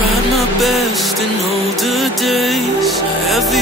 tried my best in older days.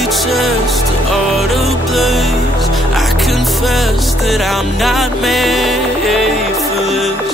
Test, out of place. I confess that I'm not made for this.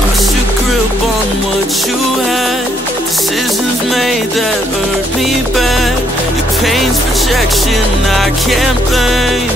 Lost your grip on what you had. Decisions made that hurt me bad. Your pain's projection, I can't blame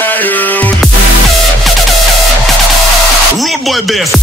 For boy best.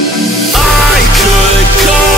I could call